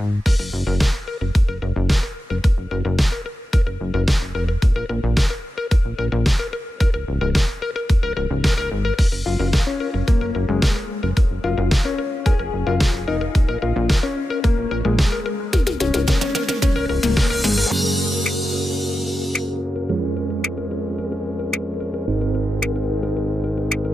you